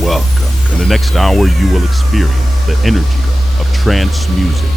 Welcome. In the next hour, you will experience the energy of trance music.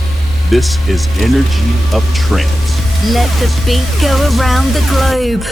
This is Energy of Trance. Let the beat go around the globe.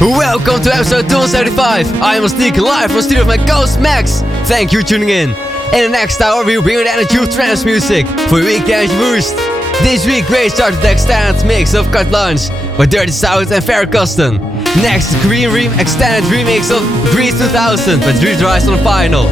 Welcome to episode 275. I am Sneak live from studio of my ghost Max. Thank you for tuning in. In the next hour, we will bring you the energy of trance music for your weekend boost. This week, great start with the extended mix of Carte Blanche by Dirty South and Ferry Corsten. Next, KREAM extended remix of Greece 2000 by Three Drives on the Vinyl.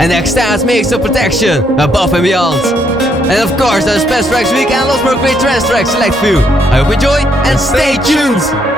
And extended mix of Projection Above and Beyond. And of course, there's best tracks week and more great trance tracks select you. I hope you enjoy and stay tuned.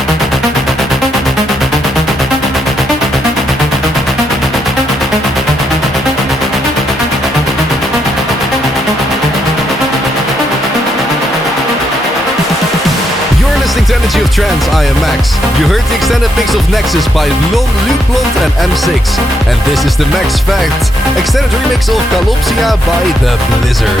this is the Matt Fax, extended remix of Kalopsia by The Blizzard.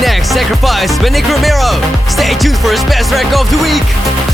Next, Sacrifice by Nick Romero. Stay tuned for his best track of the week.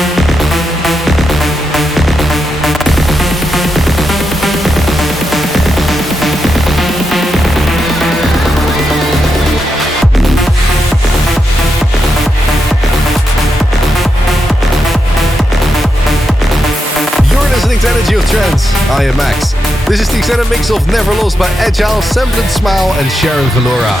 The extended mix of Never Lost by Agile, Semblance Smile and Sharon Valerona.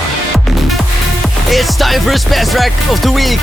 It's time for the best track of the week.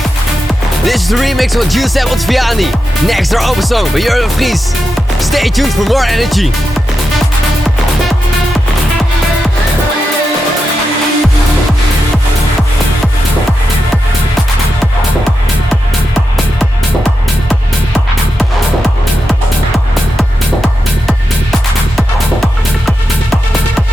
This is the remix of Giuseppe Ottaviani. Next, our Opera Song by Jurgen Vries. Stay tuned for more energy.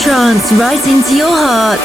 Trance right into your heart.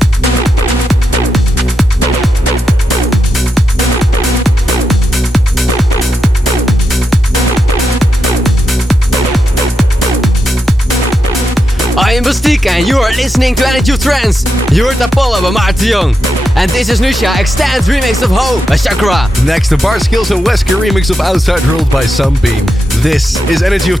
And you are listening to Energy of Trance. You heard Apollo by Maarten Young. And this is Nusha extended remix of Home by Chakra. Next, the Bart Skils and Weska remix of Outside World by Sunbeam. This is Energy of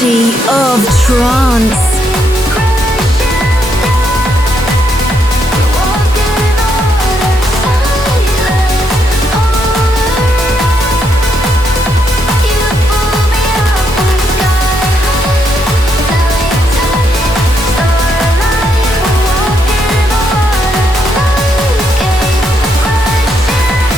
Trance.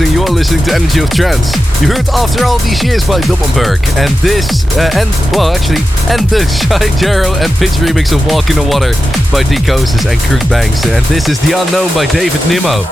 And you're listening to Energy of Trance. You heard After All These Years by Doppenberg, and this, uh, and, well, actually, and the XiJaro and Pitch remix of Walk in the Water by Dicosis and Crooked Bangs, and this is The Unknown by David Nimmo.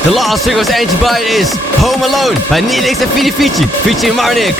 The last single was Energy by is Home Alone by Naeleck and Vini Vici, featuring Marnik.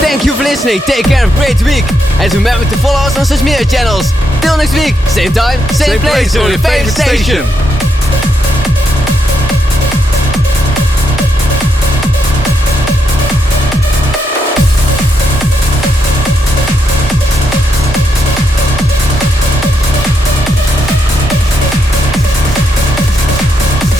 Thank you for listening, take care, have a great week, and remember to follow us on social media channels. Till next week, same time, same, same place, place on your favorite station. station.